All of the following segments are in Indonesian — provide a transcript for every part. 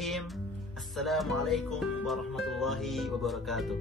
Bismillahirrahmanirrahim. Assalamualaikum warahmatullahi wabarakatuh.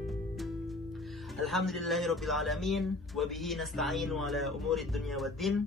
Alhamdulillahirabbil alamin wa bihi nasta'inu ala umuri dunya waddin.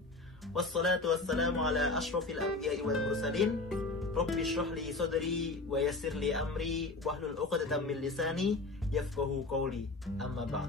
Wassalatu wassalamu ala asyrafil anbiya'i wal mursalin. Rabbi shrah li sadri wa yassir li amri wahlul 'uqdatam min lisani yafqahu qawli. Amma ba'd.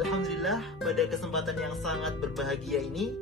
Alhamdulillah pada kesempatan yang sangat berbahagia ini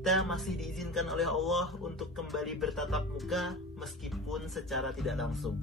kita masih diizinkan oleh Allah untuk kembali bertatap muka meskipun secara tidak langsung.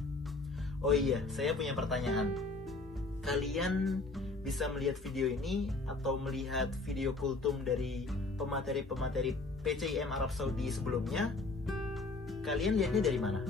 Oh iya, saya punya pertanyaan. Kalian bisa melihat video ini atau melihat video kultum dari pemateri-pemateri PCIM Arab Saudi sebelumnya? Kalian lihatnya dari mana?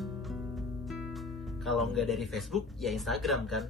Kalau nggak dari Facebook, ya Instagram kan?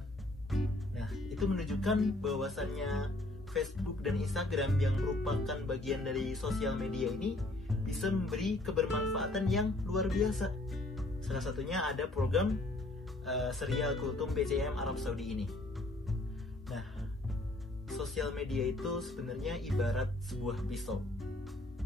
Nah, itu menunjukkan bahwasannya Facebook dan Instagram yang merupakan bagian dari sosial media ini bisa memberi kebermanfaatan yang luar biasa. Salah satunya ada program uh, serial kultum BCM Arab Saudi ini. Nah, sosial media itu sebenarnya ibarat sebuah pisau.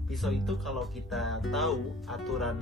Pisau itu kalau kita tahu aturan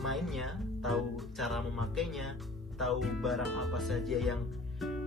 mainnya, tahu cara memakainya, tahu barang apa saja yang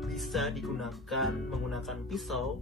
bisa digunakan menggunakan pisau,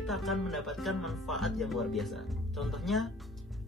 kita akan mendapatkan manfaat yang luar biasa. Contohnya,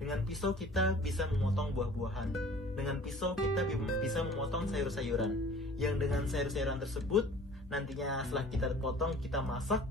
dengan pisau kita bisa memotong buah-buahan. Dengan pisau kita bisa memotong sayur-sayuran. Yang dengan sayur-sayuran tersebut, nantinya setelah kita potong, kita masak.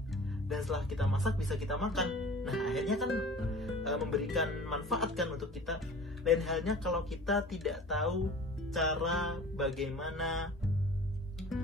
Dan setelah kita masak, bisa kita makan. Nah, akhirnya kan e, memberikan manfaat kan untuk kita. Lain halnya kalau kita tidak tahu cara bagaimana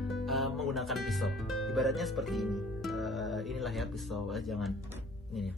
e, menggunakan pisau. Ibaratnya seperti ini inilah ya pisau. Jangan. Ini.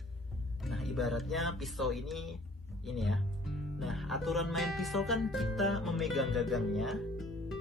Nah ibaratnya pisau ini ini ya. Nah aturan main pisau kan kita memegang gagangnya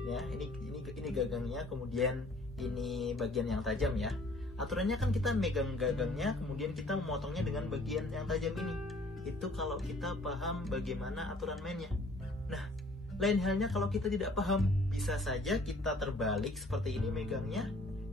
ya. Ini ini ini gagangnya kemudian ini bagian yang tajam ya. Aturannya kan kita megang gagangnya kemudian kita memotongnya dengan bagian yang tajam ini. Itu kalau kita paham bagaimana aturan mainnya. Nah lain halnya kalau kita tidak paham bisa saja kita terbalik seperti ini megangnya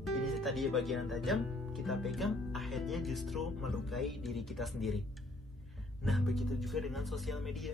ini tadi bagian tajam kita pegang akhirnya justru melukai diri kita sendiri. Nah begitu juga dengan sosial media.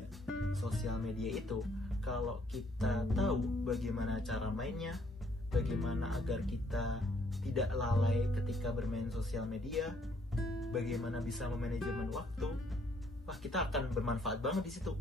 Sosial media itu kalau kita tahu bagaimana cara mainnya bagaimana agar kita tidak lalai ketika bermain sosial media bagaimana bisa memanajemen waktu wah kita akan bermanfaat banget di situ.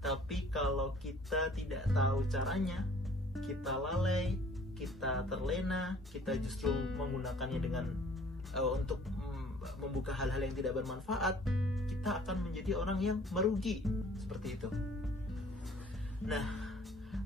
Tapi kalau kita tidak tahu caranya kita lalai kita terlena, kita justru menggunakannya dengan uh, untuk membuka hal-hal yang tidak bermanfaat, kita akan menjadi orang yang merugi seperti itu. Nah,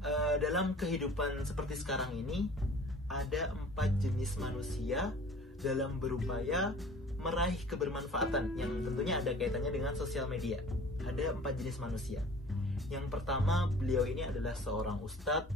uh, dalam kehidupan seperti sekarang ini ada empat jenis manusia dalam berupaya meraih kebermanfaatan yang tentunya ada kaitannya dengan sosial media. Ada empat jenis manusia. Yang pertama, beliau ini adalah seorang ustadz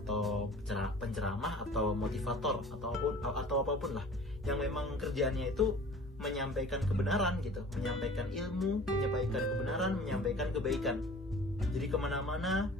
atau penceramah atau motivator atau apa pun atau apa pun lah yang memang kerjanya itu menyampaikan kebenaran gitu menyampaikan ilmu menyampaikan kebenaran menyampaikan kebaikan. Jadi ke mana-mana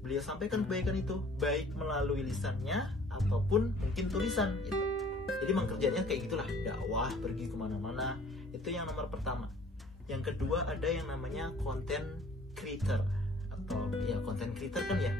beliau sampaikan kebaikan itu baik melalui lisannya ataupun mungkin tulisan gitu. Jadi memang kerjanya kayak gitulah dakwah pergi ke mana-mana itu yang nomor pertama. Yang kedua ada yang namanya content creator atau ya content creator kan ya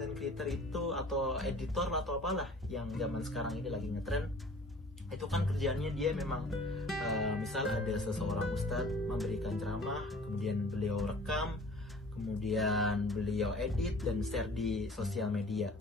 namanya creator itu atau editor atau apalah yang zaman sekarang ini lagi ngetren itu kan kerjaannya dia memang uh, misal ada seseorang ustadz memberikan ceramah kemudian beliau rekam kemudian beliau edit dan share di sosial media.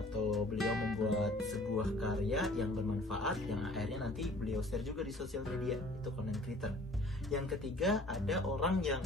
Atau beliau membuat sebuah karya yang bermanfaat yang akhirnya nanti beliau share juga di sosial media itu content creator yang ketiga ada orang yang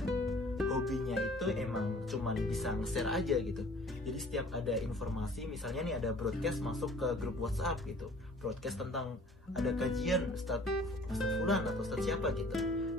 hobinya itu emang cuman bisa nge-share aja gitu. Jadi setiap ada informasi misalnya nih ada broadcast masuk ke grup WhatsApp gitu. Broadcast tentang ada kajian Ustadz Ustadz Fulan atau Ustadz siapa gitu.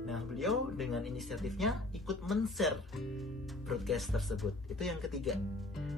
Nah beliau dengan inisiatifnya ikut men-share broadcast tersebut. Itu yang ketiga.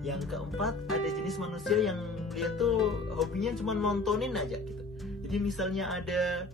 Yang keempat ada jenis manusia yang dia tuh hobinya cuma nontonin aja gitu. Jadi misalnya ada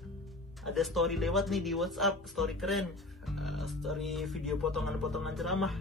ada story lewat nih di WhatsApp story keren. Uh, story video potongan-potongan ceramah.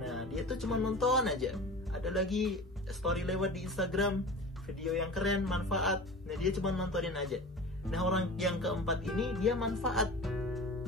Nah dia tuh cuma nonton aja. Ada lagi story lewat di Instagram video yang keren manfaat. Nah dia cuma nontonin aja. Nah orang yang keempat ini dia manfaat.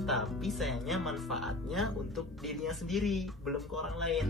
Tapi sayangnya manfaatnya untuk dirinya sendiri belum ke orang lain.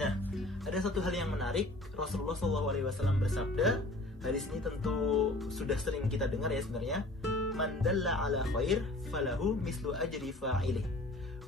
Nah, ada satu hal yang menarik. Rasulullah SAW bersabda, hadis ini tentu sudah sering kita dengar ya sebenarnya. Mandalla ala khair falahu mislu ajri fa'ilih.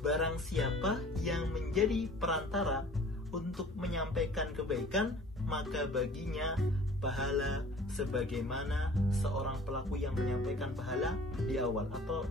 Barang siapa yang menjadi perantara untuk menyampaikan kebaikan, maka baginya pahala sebagaimana seorang pelaku yang menyampaikan pahala di awal atau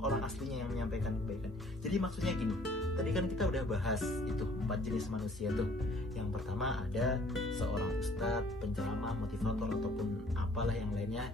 orang aslinya yang menyampaikan kebaikan. Jadi maksudnya gini, tadi kan kita udah bahas itu empat jenis manusia tuh. Yang pertama ada seorang ustadz, penceramah, motivator ataupun apalah yang lainnya.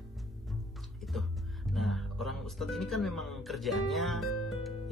Nah, orang ustadz ini kan memang kerjaannya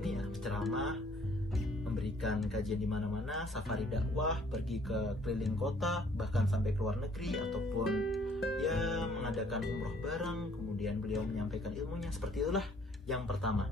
ini ya ceramah, memberikan kajian di mana-mana, safari dakwah, pergi ke keliling kota, bahkan sampai ke luar negeri ataupun ya mengadakan umroh bareng, kemudian beliau menyampaikan ilmunya seperti itulah yang pertama.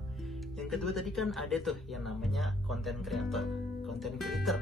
Yang kedua tadi kan ada tuh yang namanya content creator content creator.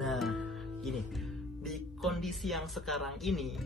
Nah ini di kondisi yang sekarang ini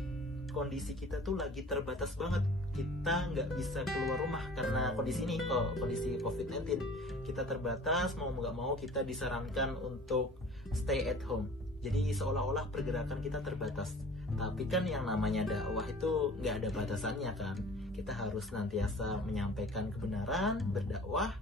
kondisi kita tuh lagi terbatas banget kita nggak bisa keluar rumah karena kondisi ini kok kondisi covid-19 kita terbatas mau nggak mau kita disarankan untuk stay at home. Jadi seolah-olah pergerakan kita terbatas. Tapi kan yang namanya dakwah itu nggak ada batasannya kan. Kita harus nantiasa menyampaikan kebenaran berdakwah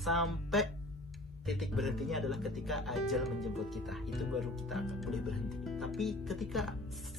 sampai titik berhentinya adalah ketika ajal menjemput kita. Itu baru kita akan boleh berhenti. Tapi ketika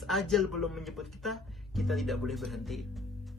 ajal belum menjemput kita kita tidak boleh berhenti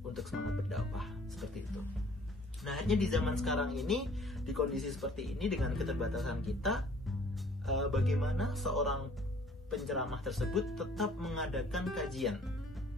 untuk semangat berdakwah seperti itu. Nah akhirnya di zaman sekarang ini di kondisi seperti ini dengan keterbatasan kita eh, bagaimana seorang penceramah tersebut tetap mengadakan kajian?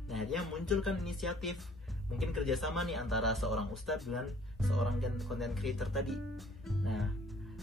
Nah akhirnya munculkan inisiatif mungkin kerjasama nih antara seorang ustadz dengan seorang content creator tadi. Nah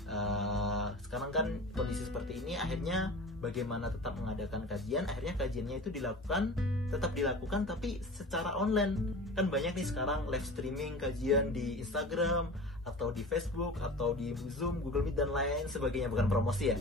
uh, sekarang kan kondisi seperti ini akhirnya bagaimana tetap mengadakan kajian akhirnya kajiannya itu dilakukan tetap dilakukan tapi secara online. Kan banyak nih sekarang live streaming kajian di Instagram atau di Facebook atau di Zoom, Google Meet dan lain sebagainya bukan promosi ya.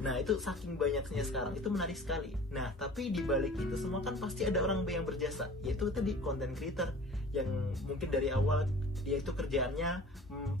Nah itu saking banyaknya sekarang itu menarik sekali. Nah tapi di balik itu semua kan pasti ada orang yang berjasa, yaitu tadi content creator yang mungkin dari awal dia itu kerjaannya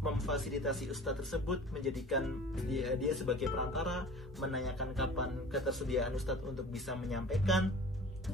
memfasilitasi ustadz tersebut, menjadikan dia, dia sebagai perantara, menanyakan kapan ketersediaan ustadz untuk bisa menyampaikan,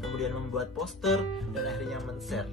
kemudian membuat poster dan akhirnya men-share.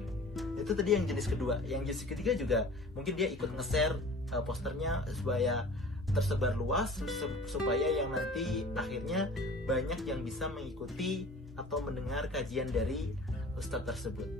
Itu tadi yang jenis kedua. Yang jenis ketiga juga mungkin dia ikut nge-share uh, posternya supaya tersebar luas supaya yang nanti akhirnya banyak yang bisa mengikuti atau mendengar kajian dari ustadz tersebut.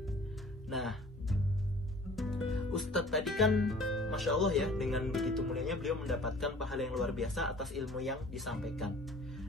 Nah, ustadz tadi kan masya Allah ya dengan begitu mulianya beliau mendapatkan pahala yang luar biasa atas ilmu yang disampaikan.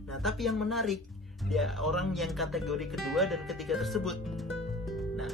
Nah, tapi yang menarik dia orang yang kategori kedua dan ketiga tersebut. Nah,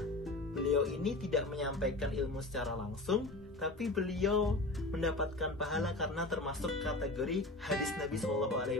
beliau ini tidak menyampaikan ilmu secara langsung, tapi beliau mendapatkan pahala karena termasuk kategori hadis Nabi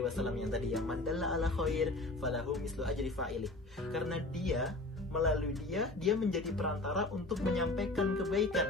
Wasallam yang tadi yang mandala ala khair falahu mislu ajri fa'ilih karena dia melalui dia dia menjadi perantara untuk menyampaikan kebaikan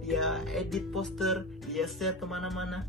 dia edit poster dia share ke mana-mana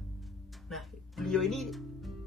nah beliau ini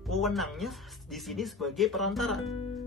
wewenangnya di sini sebagai perantara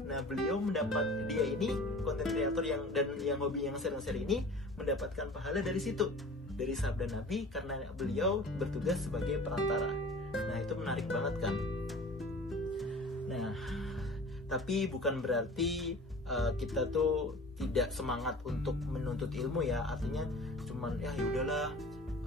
nah beliau mendapat dia ini konten kreator yang dan yang hobi yang share-share ini mendapatkan pahala dari situ dari sabda Nabi karena beliau bertugas sebagai perantara. Nah, itu menarik banget kan. Nah, tapi bukan berarti uh, kita tuh tidak semangat untuk menuntut ilmu ya. Artinya cuman ya udahlah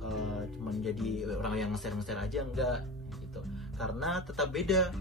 uh, cuman jadi orang yang ngeser-ngeser aja enggak gitu. Karena tetap beda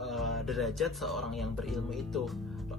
uh, derajat seorang yang berilmu itu.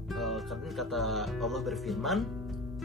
Uh, karena kata Allah berfirman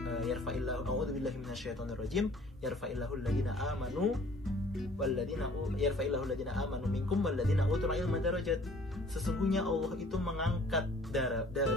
yarfa'illahu a'udzubillahi minasyaitonir rajim yarfa'illahu alladziina amanu walladzina yarfa'illahu alladziina amanu minkum walladzina utul ilma darajat. Sesungguhnya Allah itu mengangkat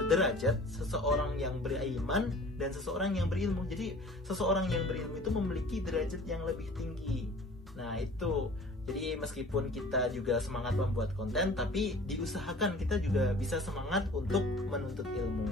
derajat seseorang yang beriman dan seseorang yang berilmu. Jadi seseorang yang berilmu itu memiliki derajat yang lebih tinggi. Nah itu. Jadi meskipun kita juga semangat membuat konten tapi diusahakan kita juga bisa semangat untuk menuntut ilmu.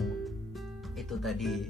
Itu tadi.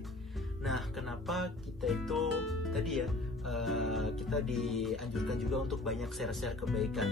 Nah, kenapa kita itu tadi ya uh, kita dianjurkan juga untuk banyak share-share kebaikan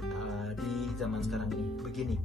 uh, di zaman sekarang ini. Begini,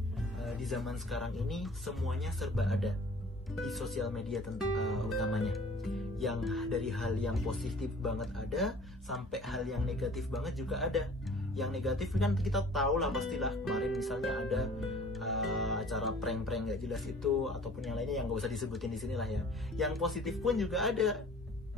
uh, di zaman sekarang ini semuanya serba ada di sosial media uh, utamanya. Yang dari hal yang positif banget ada sampai hal yang negatif banget juga ada. Yang negatif kan kita tahu lah pastilah kemarin misalnya ada uh, acara prank-prank nggak jelas itu ataupun yang lainnya yang nggak usah disebutin di sini lah ya yang positif pun juga ada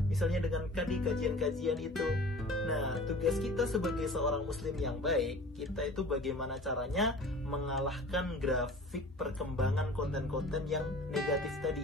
misalnya dengan tadi kajian-kajian itu. Nah tugas kita sebagai seorang muslim yang baik kita itu bagaimana caranya mengalahkan grafik perkembangan konten-konten yang negatif tadi.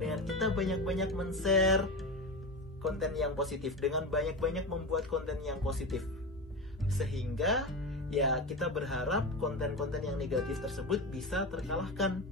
Dengan kita banyak-banyak men-share konten yang positif dengan banyak-banyak membuat konten yang positif. Sehingga ya kita berharap konten-konten yang negatif tersebut bisa terkalahkan.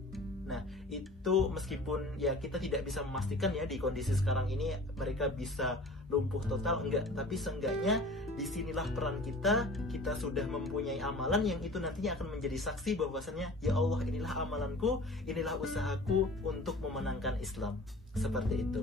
Nah, itu meskipun ya kita tidak bisa memastikan ya di kondisi sekarang ini mereka bisa lumpuh total enggak, tapi seenggaknya di sinilah peran kita, kita sudah mempunyai amalan yang itu nantinya akan menjadi saksi bahwasannya ya Allah inilah amalanku, inilah usahaku untuk memenangkan Islam. Seperti itu.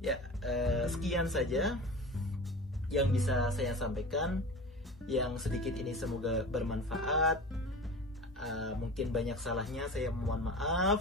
Ya, eh, sekian saja yang bisa saya sampaikan yang sedikit ini semoga bermanfaat mungkin banyak salahnya saya mohon maaf.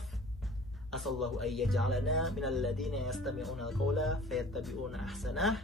Asallahu ayyaj'alana minal ladina yastami'una al-qawla fayattabi'una ahsanah.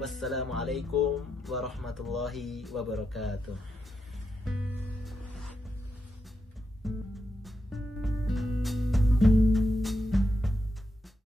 Wassalamualaikum warahmatullahi wabarakatuh